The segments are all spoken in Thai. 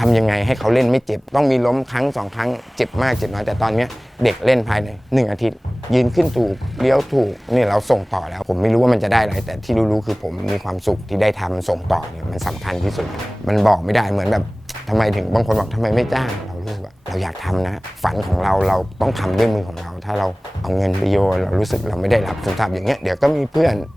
ทำยังไงให้เขาเล่นไม่เจ็บ ต้องมีล้มครั้งสองครั้งเจ็บมากเจ็บน้อยแต่ตอนนี้เด็กเล่นภายในหนึ่งอาทิตย์ ยืนขึ้นถูกเลี้ยวถูกนี่เราส่งต่อแล้ว ผมไม่รู้ว่ามันจะได้อะไร แต่ที่รู้ๆคือผมมีความสุขที่ได้ทำส่งต่อเนี่ยมันสำคัญที่สุด มันบอกไม่ได้เหมือนแบบทำไมถึงบางคนบอกทำไมไม่จ้างเรารู้สึกว่า เราอยากทำนะ ฝันของเราเราต้องทำด้วยมือของเรา ถ้าเราเอาเงินไปโยนเรารู้สึกเราไม่ได้รับคุณทำอย่างเงี้ยเดี๋ยวก็มีเพื่อน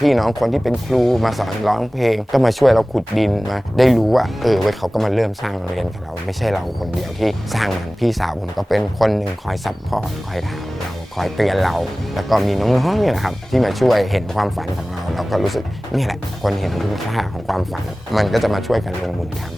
พี่น้องคนที่เป็นครูมาสอนร้องเพลง ก็มาช่วยเราขุดดินมา ได้รู้ว่าเออเว้เขาก็มาเริ่มสร้างโรงเรียนกับเรา ไม่ใช่เราคนเดียวที่สร้างมันพี่สาวผมก็เป็นคนหนึ่งคอยซัพพอร์ตคอยถามเราคอยเตือนเรา แล้วก็มีน้องๆเนี่ยแหละครับที่มาช่วยเห็นความฝันของเรา เราก็รู้สึกนี่แหละ คนเห็นคุณค่าของความฝัน มันก็จะมาช่วยกันลงมือทำ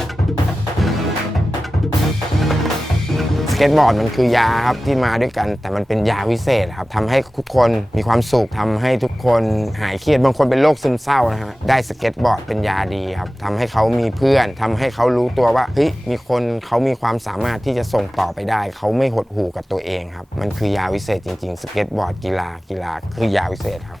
เก็ตบอร์ดมันคือยาครับที่มาด้วยกัน แต่มันเป็นยาวิเศษครับทำให้ทุกคนมีความสุขทำให้ทุกคนหายเครียดบางคนเป็นโรคซึมเศร้านะฮะได้สเก็ตบอร์ดเป็นยาดีครับทำให้เขามีเพื่อนทำให้เขารู้ตัวว่าเฮ้ยมีคนเขามีความสามารถที่จะส่งต่อไปได้ เขาไม่หดหู่กับตัวเองครับมันคือยาวิเศษจริงๆสเก็ตบอร์ดกีฬากีฬาคือยาวิเศษครับ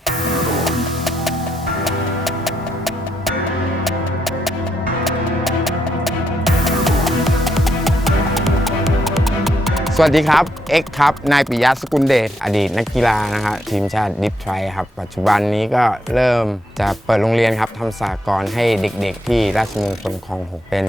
สวัสดีครับ เอ็กครับ นายปิยะสกุลเดช อดีตนักกีฬานะฮะทีมชาติดิฟทรครับ ปัจจุบันนี้ก็เริ่มจะเปิดโรงเรียนครับทำสากรให้เด็กๆ ที่ราชมงคลคลองหกเป็น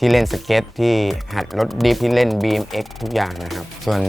ที่เล่นสเก็ต ที่หัดรถดิฟที่เล่น BMX ทุกอย่างนะครับ ส่วน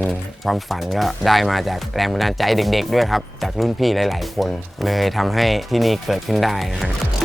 ความฝันก็ได้มาจากแรงบันดาลใจเด็กๆ ด้วยครับ จากรุ่นพี่หลาย ๆ คน เลยทำให้ที่นี่เกิดขึ้นได้นะฮะ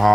พอ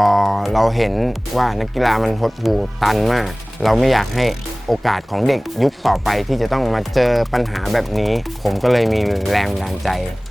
เราเห็นว่านักกีฬามันหดหูตันมาก เราไม่อยากให้โอกาสของเด็กยุคต่อไปที่จะต้องมาเจอปัญหาแบบนี้ ผมก็เลยมีแรงบันดาลใจ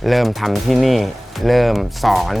เริ่มทำที่นี่ เริ่มสอน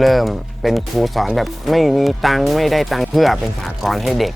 เริ่มเป็นครูสอนแบบไม่มีตังค์ไม่ได้ตังค์เพื่อเป็นสากลให้เด็ก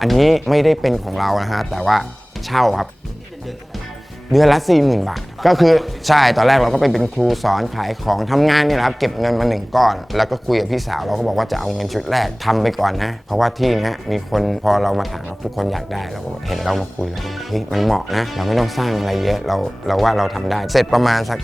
อันนี้ไม่ได้เป็นของเรานะฮะแต่ว่าเช่าครับ เดือนละ 40,000 บาท ก็คือใช่ตอนแรกเราก็ไปเป็นครูสอนขายของทำงานเนี่ยแหละครับเก็บเงินมาหนึ่งก้อน แล้วก็คุยกับพี่สาวเราก็บอกว่าจะเอาเงินชุดแรกทำไปก่อนนะ เพราะว่าที่เนี้ยมีคนพอเรามาถามทุกคนอยากได้เราก็เห็นเรามาคุยแล้วเฮ้ยมันเหมาะนะ เราไม่ต้องสร้างอะไรเยอะเราเราว่าเราทำได้ เสร็จประมาณสัก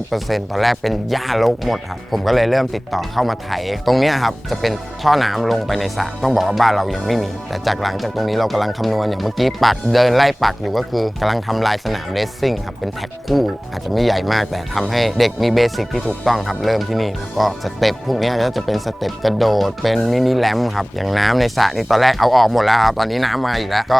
30%ตอนแรกเป็นหญ้าลกหมดครับผมก็เลยเริ่มติดต่อเข้ามาไถตรงเนี้ยครับจะเป็นท่อน้ำลงไปในสระต้องบอกว่าบ้านเรายังไม่มี แต่จากหลังจากตรงนี้เรากำลังคำนวณอย่างเมื่อกี้ปักเดินไล่ปักอยู่ก็คือกำลังทำลายสนามเรซซิ่งครับเป็นแท็กคู่ อาจจะไม่ใหญ่มากแต่ทำให้เด็กมีเบสิกที่ถูกต้องครับ เริ่มที่นี่ แล้วก็สเต็ปพวกนี้ก็จะเป็นสเต็ปกระโดด เป็นมินิแลมครับ อย่างน้ำในสระนี่ตอนแรกเอาออกหมดแล้วครับตอนนี้น้ำมาอีกแล้ว ก็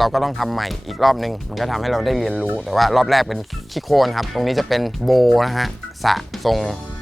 เราก็ต้องทำใหม่อีกรอบนึง มันก็ทำให้เราได้เรียนรู้ แต่ว่ารอบแรกเป็นขี้โคลนครับตรงนี้จะเป็นโบนะฮะสระทรง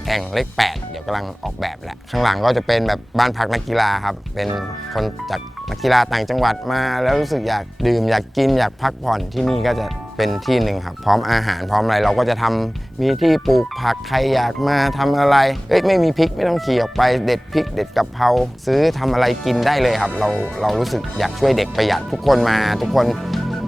แอ่งเลข 8 เดี๋ยวกำลังออกแบบแหละ ข้างหลังก็จะเป็นแบบบ้านพักนักกีฬาครับ เป็นคนจากนักกีฬาต่างจังหวัดมาแล้วรู้สึกอยากดื่มอยากกินอยากพักผ่อนที่นี่ก็จะเป็นที่หนึ่งครับ พร้อมอาหารพร้อมอะไรเราก็จะทำมีที่ปลูกผักใครอยากมาทำอะไรเอ้ยไม่มีพริกไม่ต้องขี่ออกไปเด็ดพริกเด็ดกะเพราซื้อทำอะไรกินได้เลยครับ เราเรารู้สึกอยากช่วยเด็กประหยัดทุกคนมา ทุกคน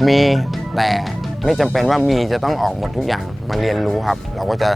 มีแต่ไม่จำเป็นว่ามีจะต้องออกหมดทุกอย่างมาเรียนรู้ครับ เราก็จะ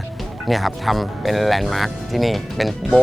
เนี่ยครับทำเป็นแลนด์มาร์คที่นี่เป็นโบ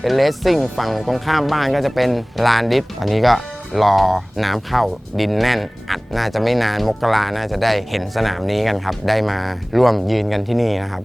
เป็นเลสซิ่งฝั่งตรงข้ามบ้านก็จะเป็นลานดิฟตอนนี้ก็รอน้ำเข้าดินแน่นอัดน่าจะไม่นานมกราน่าจะได้เห็นสนามนี้กันครับ ได้มาร่วมยืนกันที่นี่นะครับ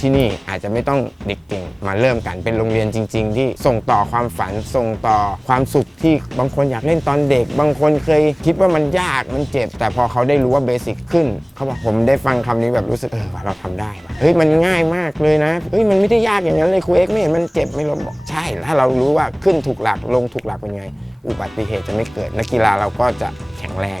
ที่นี่อาจจะไม่ต้องเด็กเก่งมาเริ่มกันเป็นโรงเรียนจริง ๆ ที่ส่งต่อความฝันส่งต่อความสุขที่บางคนอยากเล่นตอนเด็ก บางคนเคยคิดว่ามันยากมันเจ็บ แต่พอเขาได้รู้ว่าเบสิกขึ้นเขาบอกผมได้ฟังคำนี้แบบรู้สึกเออว่าเราทำได้ว่ะเฮ้ยมันง่ายมากเลยนะเฮ้ยมันไม่ได้ยากอย่างนั้นเลยครูเอ็กไม่เห็นมันเจ็บไม่ล้มบอกใช่ ถ้าเรารู้ว่าขึ้นถูกหลักลงถูกหลักเป็นไง อุบัติเหตุจะไม่เกิดนักกีฬาเราก็จะแข็งแรง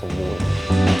สมบูรณ์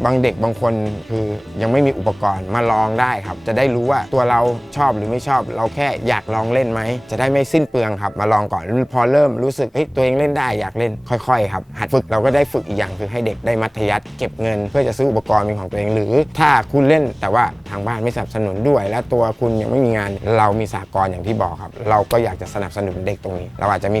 าบางเด็กบางคนคือยังไม่มีอุปกรณ์มาลองได้ครับ จะได้รู้ว่าตัวเราชอบหรือไม่ชอบ เราแค่อยากลองเล่นไหม จะได้ไม่สิ้นเปลืองครับ มาลองก่อนพอเริ่มรู้สึกเฮ้ยตัวเองเล่นได้อยากเล่นค่อยๆครับหัดฝึกเราก็ได้ฝึกอีกอย่างคือให้เด็กได้มัธยัสถ์เก็บเงิน เพื่อจะซื้ออุปกรณ์เป็นของตัวเอง หรือ ถ้าคุณเล่นแต่ว่าทางบ้านไม่สนับสนุนด้วย และตัวคุณยังไม่มีงานเรามีสากลอย่างที่บอกครับ เราก็อยากจะสนับสนุนเด็กตรงนี้ เราอาจจะมี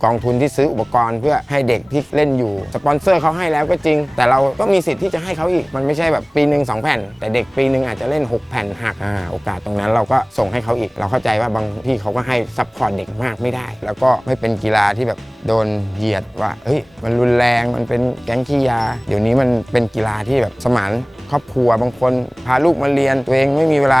กองทุนที่ซื้ออุปกรณ์ เพื่อให้เด็กที่เล่นอยู่สปอนเซอร์เขาให้แล้วก็จริง แต่เราก็มีสิทธิ์ที่จะให้เขาอีกมันไม่ใช่แบบปีหนึ่งสองแผ่น แต่เด็กปีหนึ่งอาจจะเล่น 6 แผ่นหักอ่าโอกาสตรงนั้นเราก็ส่งให้เขาอีก เราเข้าใจว่าบางที่เขาก็ให้ซัพพอร์ตเด็กมากไม่ได้ แล้วก็ไม่เป็นกีฬาที่แบบโดนเหยียดว่าเฮ้ยมันรุนแรงมันเป็นแก๊งขี้ยา เดี๋ยวนี้มันเป็นกีฬาที่แบบสมาน ครอบครัว บางคนพาลูกมาเรียนตัวเองไม่มีเวลา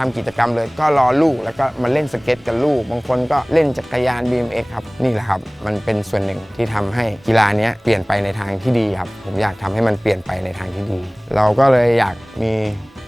ทำกิจกรรมเลย ก็รอลูกแล้วก็มาเล่นสเก็ตกับลูก บางคนก็เล่นจักรยาน BMX ครับนี่แหละครับมันเป็นส่วนหนึ่งที่ทำให้กีฬานี้เปลี่ยนไปในทางที่ดีครับผมอยากทำให้มันเปลี่ยนไปในทางที่ดี เราก็เลยอยากมี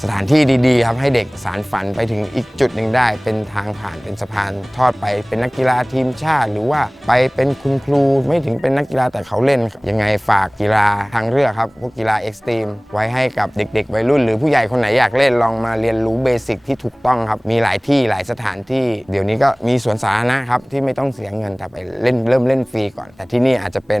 สถานที่ดีๆครับให้เด็กสารฝันไปถึงอีกจุดหนึ่งได้ เป็นทางผ่านเป็นสะพานทอดไป เป็นนักกีฬาทีมชาติ หรือว่าไปเป็นคุณครูไม่ถึงเป็นนักกีฬาแต่เขาเล่น ยังไงฝากกีฬาทางเลือกครับ พวกกีฬาเอ็กซ์ตรีมไว้ให้กับเด็ก ๆ วัยรุ่น หรือผู้ใหญ่คนไหนอยากเล่นลองมาเรียนรู้เบสิกที่ถูกต้องครับมีหลายที่หลายสถานที่ เดี๋ยวนี้ก็มีสวนสาธารณะครับที่ไม่ต้องเสียเงินแต่ไปเล่นเริ่มเล่นฟรีก่อน แต่ที่นี่อาจจะเป็น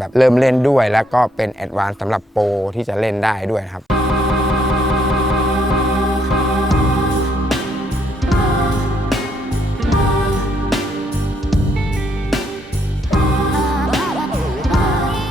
แบบเริ่มเล่นด้วย แล้วก็เป็นแอดวานซ์สำหรับโปรที่จะเล่นได้ด้วยครับ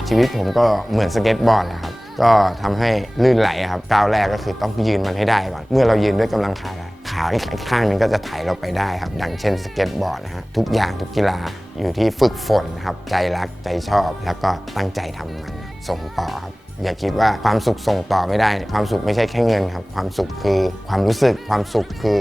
ชีวิตผมก็เหมือนสเก็ตบอร์ดนะครับ ก็ทำให้ลื่นไหลครับก้าวแรกก็คือต้องยืนมันให้ได้ก่อน เมื่อเรายืนด้วยกำลังขาได้ขาอีกข้างนึงก็จะไถ่ายเราไปได้ครับ ดังเช่นสเก็ตบอร์ดนะฮะทุกอย่างทุกกีฬาอยู่ที่ฝึกฝนครับ ใจรักใจชอบ แล้วก็ตั้งใจทำมันส่งต่อครับอย่าคิดว่าความสุขส่งต่อไม่ได้ ความสุขไม่ใช่แค่เงินครับ ความสุขคือความรู้สึกความสุขคือ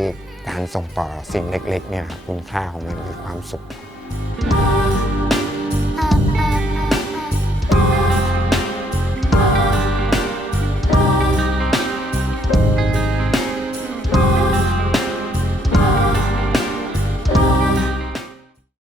การส่งต่อสิ่งเล็กๆเนี่ยครับคุณค่าของมันคือความสุข